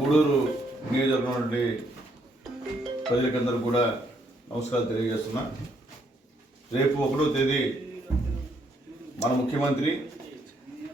గూడూరు నియోజకవర్గం ప్రజలకందరూ కూడా నమస్కారాలు తెలియజేస్తున్నా. రేపు ఒకటో తేదీ మన ముఖ్యమంత్రి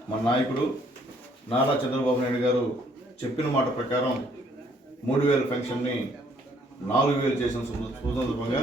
మన నాయకుడు నారా చంద్రబాబు నాయుడు గారు చెప్పిన మాట ప్రకారం మూడు వేల పెన్షన్ని నాలుగు వేలు చేసిన సు- సందర్భంగా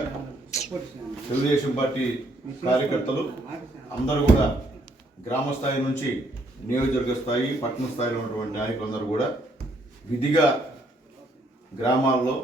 తెలుగుదేశం పార్టీ కార్యకర్తలు అందరూ కూడా గ్రామ స్థాయి నుంచి నియోజకవర్గ స్థాయి పట్టణ స్థాయిలో ఉన్నటువంటి నాయకులందరూ కూడా విధిగా గ్రామాల్లో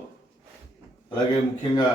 అలాగే ముఖ్యంగా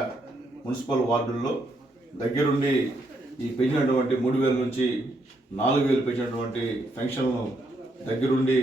మున్సిపల్ వార్డుల్లో దగ్గరుండి ఈ పెంచినటువంటి మూడు వేల నుంచి నాలుగు వేలు పెంచినటువంటి పెన్షన్లను దగ్గరుండి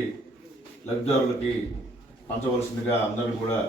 లబ్ధిదారులకి పంచవలసిందిగా అందరూ కూడా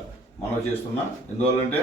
మనవి చేస్తున్నా. ఎందువల్లంటే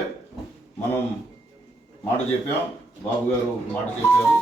మనం మాట చెప్పాం బాబు గారు మాట చెప్పారు.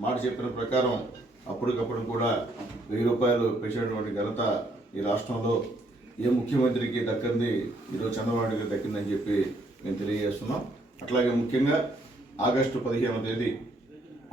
మాట చెప్పిన ప్రకారం అప్పటికప్పుడు కూడా వెయ్యి రూపాయలు పెంచినటువంటి ఘనత ఈ రాష్ట్రంలో ఏ ముఖ్యమంత్రికి దక్కింది ఈరోజు చంద్రబాబు గారికి దక్కిందని చెప్పి మేము తెలియజేస్తున్నాం. అట్లాగే ముఖ్యంగా ఆగస్టు పదిహేనవ తేదీ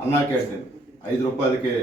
అన్నా క్యాంటీన్ ఐదు రూపాయలకే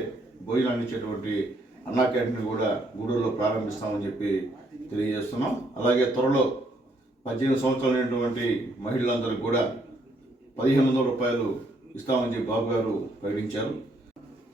భోజనం అందించేటువంటి అన్నా క్యాంటీన్ కూడా గూడూరులో ప్రారంభిస్తామని చెప్పి తెలియజేస్తున్నాం. అలాగే త్వరలో పద్దెనిమిది సంవత్సరాలైనటువంటి మహిళలందరికీ కూడా పదిహేను వందల రూపాయలు ఇస్తామని చెప్పి బాబు గారు ప్రకటించారు.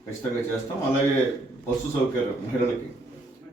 ఖచ్చితంగా చేస్తాం. అలాగే బస్సు సౌకర్యం మహిళలకి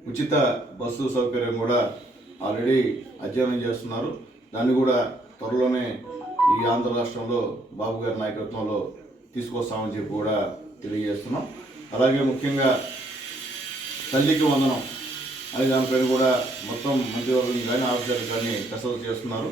ఉచిత బస్సు సౌకర్యం కూడా ఆల్రెడీ అధ్యయనం చేస్తున్నారు. దాన్ని కూడా త్వరలోనే ఈ ఆంధ్ర రాష్ట్రంలో బాబు గారి నాయకత్వంలో తీసుకొస్తామని చెప్పి కూడా తెలియజేస్తున్నాం. అలాగే ముఖ్యంగా తల్లికి వందనం అనే దానిపైన కూడా మొత్తం మంత్రివర్గం కానీ ఆఫీసర్లు కానీ కసరత్తు చేస్తున్నారు.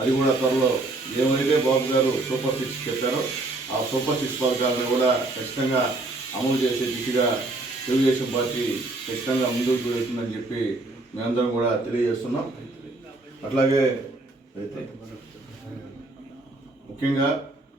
అది కూడా త్వరలో ఏమైతే బాబు గారు సూపర్ సిక్స్ చెప్పారో ఆ సూపర్ సిక్స్ పథకాలను కూడా ఖచ్చితంగా అమలు చేసే దిశగా తెలుగుదేశం పార్టీ ఖచ్చితంగా ముందుకు వెళ్తుందని చెప్పి మేమందరం కూడా తెలియజేస్తున్నాం. అట్లాగే ముఖ్యంగా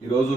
ఈరోజు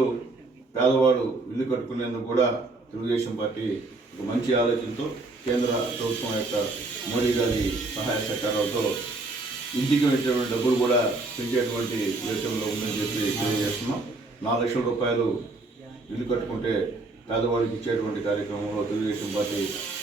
పేదవాడు ఇల్లు కట్టుకునేందుకు కూడా తెలుగుదేశం పార్టీ ఒక మంచి ఆలోచనతో కేంద్ర ప్రభుత్వం యొక్క మోడీ గారి సహాయ సహకారాలతో ఇంటికి వచ్చేటువంటి డబ్బులు కూడా పెంచేటువంటి యోచనలో ఉందని చెప్పి తెలియజేస్తున్నాం. నాలుగు లక్షల రూపాయలు ఇల్లు కట్టుకుంటే పేదవాడికి ఇచ్చేటువంటి కార్యక్రమంలో తెలుగుదేశం పార్టీ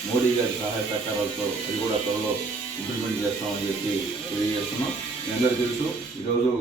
మోడీ గారి సహాయ సహకారాలతో అది కూడా త్వరలో ఇంప్లిమెంట్ చేస్తామని చెప్పి తెలియజేస్తున్నాం. మీ అందరికీ తెలుసు ఈరోజు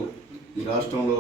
ఈ రాష్ట్రంలో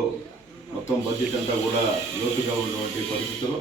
మొత్తం బడ్జెట్ అంతా కూడా లోతుగా ఉన్నటువంటి పరిస్థితుల్లో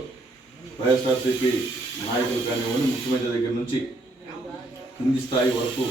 వైఎస్ఆర్సీపీ నాయకులు కానివ్వండి ముఖ్యమంత్రి దగ్గర నుంచి కింది స్థాయి వరకు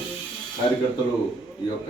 కార్యకర్తలు ఈ యొక్క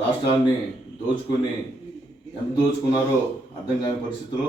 రాష్ట్రాన్ని దోచుకొని ఎంత దోచుకున్నారో అర్థం కాని పరిస్థితిలో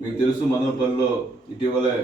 మీకు తెలుసు మదనపల్లిలో ఇటీవలే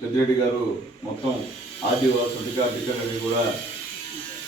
పెద్దిరెడ్డి గారు మొత్తం ఆదివాసు అధికారులన్నీ కూడా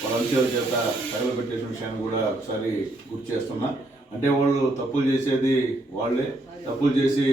వాళ్ళ అంశాల చేత తగలబెట్టేసిన విషయాన్ని కూడా ఒకసారి గుర్తు చేస్తున్నా. అంటే వాళ్ళు తప్పులు చేసేది వాళ్ళే. తప్పులు చేసి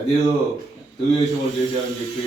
అదేదో తెలుగుదేశం వాళ్ళు చేశారని చెప్పి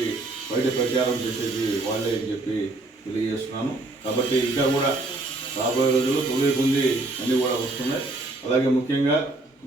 బయట ప్రచారం చేసేది వాళ్ళే అని చెప్పి తెలియజేస్తున్నాను. కాబట్టి ఇంకా కూడా రాబోయే రోజుల్లో తొలి ఉంది అన్నీ కూడా వస్తున్నాయి. అలాగే ముఖ్యంగా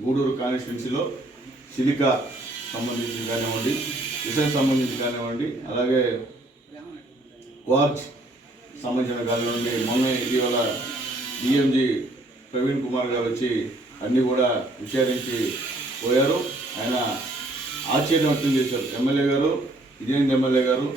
గూడూరు కాన్స్టిట్యున్సీలో సిలికా సంబంధించి కానివ్వండి విషయం సంబంధించి కానివ్వండి అలాగే వార్చ్ సంబంధించిన కానివ్వండి మొన్న ఇటీవల డిఎంజీ ప్రవీణ్ కుమార్ గారు వచ్చి అన్నీ కూడా విచారించి పోయారు. ఆయన ఆశ్చర్యం వ్యక్తం చేశారు. ఎమ్మెల్యే గారు ఇదేంటి ఎమ్మెల్యే గారు?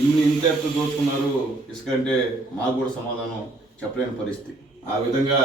ఇన్ని ఇంత ఎత్తు దోచుకున్నారు ఇసుక అంటే మాకు కూడా సమాధానం చెప్పలేని పరిస్థితి. ఆ విధంగా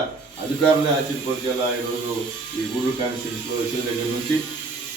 అధికారులే ఆశ్చర్యపరిచేలా ఈరోజు ఈ గూడూరు కాన్స్టిట్యూన్సీలో ఇసుక దగ్గర నుంచి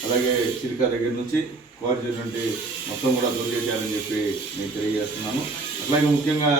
అలాగే చిరికా దగ్గర నుంచి కోరినటువంటి మొత్తం కూడా దొరికేశారని చెప్పి నేను తెలియజేస్తున్నాను. అట్లాగే ముఖ్యంగా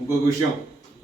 ఇంకొక విషయం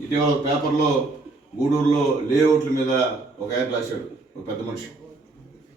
ఇటీవల పేపర్లో గూడూరులో లేఅవుట్ల మీద ఒక ఆయన రాశాడు ఒక పెద్ద మనిషి.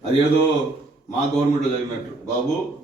అదేదో మా గవర్నమెంట్లో జరిగినట్టు. బాబు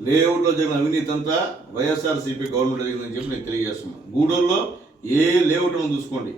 లేఅవుట్లో జరిగిన అవినీతి అంతా వైఎస్ఆర్సీపీ గవర్నమెంట్ జరిగిందని చెప్పి నేను తెలియజేస్తున్నాను. గూడూరులో ఏ లేఅవుట్ చూసుకోండి.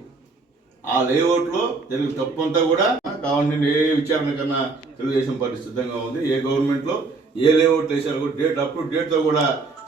ఆ లేఅవుట్లో జరిగిన తప్పు అంతా కూడా కావాలంటే ఏ విచారణ కన్నా తెలుగుదేశం పార్టీ సిద్ధంగా ఉంది ఏ గవర్నమెంట్లో ఏ లేఅవుట్ వేశారు కూడా డేట్ అప్ టు డేట్తో కూడా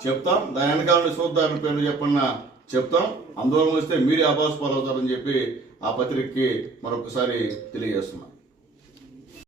చెప్తాం. దాని వెనకాలని చూద్దాం పేరు చెప్పన్నా చెప్తాం. ఆందోళన వస్తే మీరే అబాస్ పాలవుతారని చెప్పి ఆ పత్రికకి మరొకసారి తెలియజేస్తున్నాం.